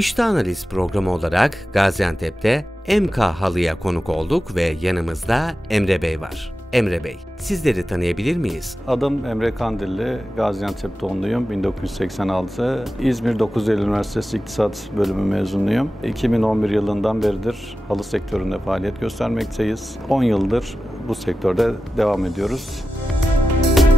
İşte Analiz programı olarak Gaziantep'te MK Halı'ya konuk olduk ve yanımızda Emre Bey var. Emre Bey, sizleri tanıyabilir miyiz? Adım Emre Kandilli, Gaziantep doğumluyum, 1986. İzmir 9 Eylül Üniversitesi İktisat Bölümü mezunuyum. 2011 yılından beridir halı sektöründe faaliyet göstermekteyiz. 10 yıldır bu sektörde devam ediyoruz.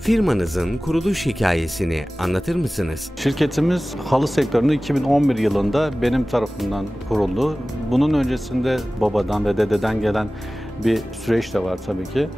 Firmanızın kuruluş hikayesini anlatır mısınız? Şirketimiz halı sektöründe 2011 yılında benim tarafından kuruldu. Bunun öncesinde babadan ve dededen gelen bir süreç de var tabii ki.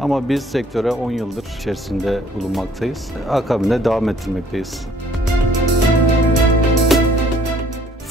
Ama biz sektöre 10 yıldır içerisinde bulunmaktayız. Akabinde devam ettirmekteyiz.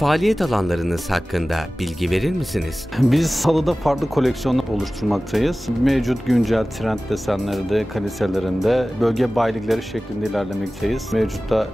Faaliyet alanlarınız hakkında bilgi verir misiniz? Biz halıda farklı koleksiyonlar oluşturmaktayız. Mevcut güncel trend desenleri de kalitelerinde bölge bayilikleri şeklinde ilerlemekteyiz. Mevcutta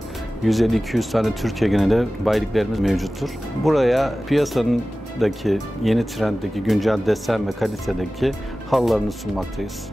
150-200 tane Türkiye genelinde bayiliklerimiz mevcuttur. Buraya piyasanın daki yeni trenddeki güncel desen ve kalitedeki halılarını sunmaktayız.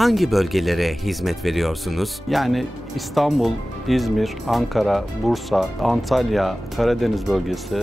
Hangi bölgelere hizmet veriyorsunuz? Yani İstanbul, İzmir, Ankara, Bursa, Antalya, Karadeniz bölgesi, e,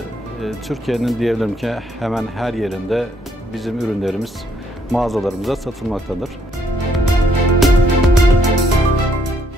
Türkiye'nin diyebilirim ki hemen her yerinde bizim ürünlerimiz mağazalarımıza satılmaktadır.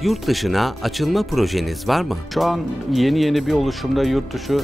Yurt dışına açılma projeniz var mı? Şu an yeni yeni bir oluşumda yurt dışı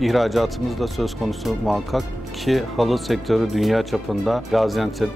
ihracatımız da söz konusu muhakkak ki halı sektörü dünya çapında Gaziantep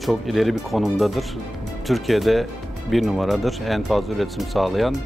çok ileri bir konumdadır. Türkiye'de bir numaradır. En fazla üretim sağlayan.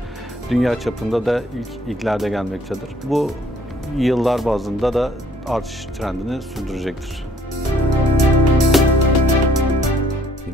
Dünya çapında da ilk ilklerde gelmektedir. Bu yıllar bazında da artış trendini sürdürecektir.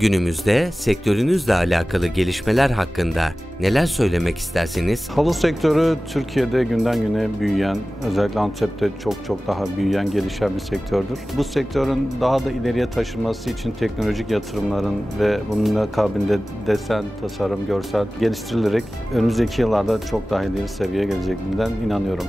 Günümüzde sektörünüzle alakalı gelişmeler hakkında neler söylemek istersiniz? Halı sektörü Türkiye'de günden güne büyüyen, özellikle Antep'te çok çok daha büyüyen, gelişen bir sektördür. Bu sektörün daha da ileriye taşınması için teknolojik yatırımların ve bunun akabinde desen, tasarım, görsel geliştirilerek önümüzdeki yıllarda çok daha ileri seviyeye geleceğinden inanıyorum.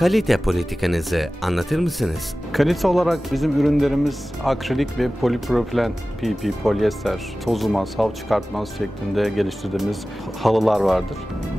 Kalite politikanızı anlatır mısınız? Kalite olarak bizim ürünlerimiz akrilik ve polipropilen, PP, polyester, tozulmaz, hav çıkartmaz şeklinde geliştirdiğimiz halılar vardır.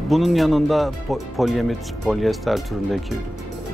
Bunun yanında polyamit, polyester türündeki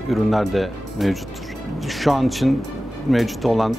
ürünler de mevcuttur. Şu an için mevcut olan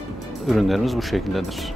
ürünlerimiz bu şekildedir.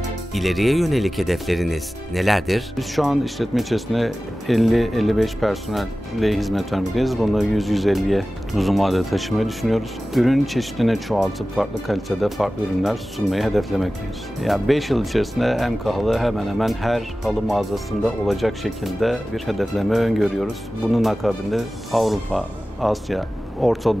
İleriye yönelik hedefleriniz nelerdir? Biz şu an işletme içerisinde 50-55 personelle hizmet vermekteyiz. Bunu 100-150'ye uzun vadede taşımayı düşünüyoruz. Ürün çeşitliliğini çoğaltıp farklı kalitede farklı ürünler sunmayı hedeflemekteyiz. Yani 5 yıl içerisinde M halı hemen hemen her halı mağazasında olacak şekilde bir hedefleme öngörüyoruz. Bunun akabinde Avrupa, Asya, Orta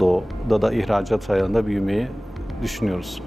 Doğu'da da ihracat ayağında büyümeyi düşünüyoruz.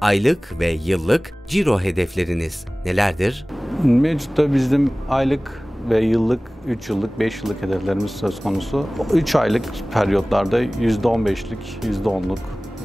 Aylık ve yıllık ciro hedefleriniz nelerdir? Mevcutta bizim aylık ve yıllık, 3 yıllık, 5 yıllık hedeflerimiz söz konusu. 3 aylık periyotlarda %15'lik, %10'luk,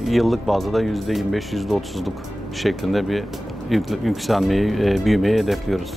yıllık bazda da %25, %30'luk şeklinde bir yükselmeyi, e, büyümeyi hedefliyoruz.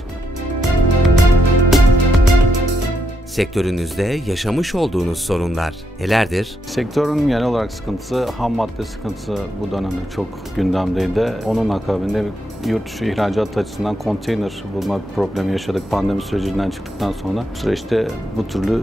Sektörünüzde yaşamış olduğunuz sorunlar nelerdir? Sektörün genel olarak sıkıntısı, ham madde sıkıntısı bu dönemde çok gündemdeydi. Onun akabinde yurt dışı ihracat açısından konteyner bulma problemi yaşadık pandemi sürecinden çıktıktan sonra. Süreçte bu türlü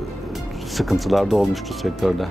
sıkıntılar da olmuştu sektörde.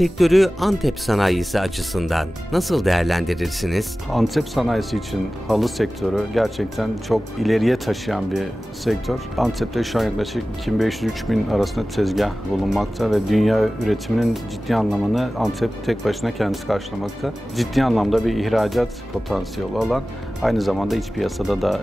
Sektörü Antep sanayisi açısından nasıl değerlendirirsiniz? Antep sanayisi için halı sektörü gerçekten çok ileriye taşıyan bir sektör. Antep'te şu an yaklaşık 2500-3000 arasında tezgah bulunmakta ve dünya üretiminin ciddi anlamını Antep tek başına kendisi karşılamakta. Ciddi anlamda bir ihracat potansiyeli olan, aynı zamanda iç piyasada da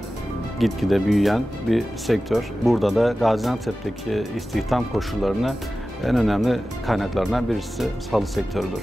gitgide büyüyen bir sektör. Burada da Gaziantep'teki istihdam koşullarını en önemli kaynaklarından birisi halı sektörüdür.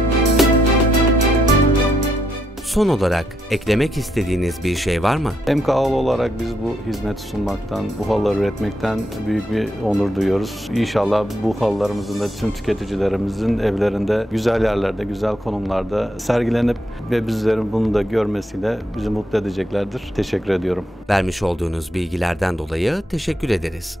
Son olarak eklemek istediğiniz bir şey var mı? MK Halı olarak biz bu hizmeti sunmaktan, bu halıları üretmekten büyük bir onur duyuyoruz. İnşallah bu halılarımızın da tüm tüketicilerimizin evlerinde, güzel yerlerde, güzel konumlarda sergilenip ve bizlerin bunu da görmesiyle bizi mutlu edeceklerdir. Teşekkür ediyorum. Vermiş olduğunuz bilgilerden dolayı teşekkür ederiz.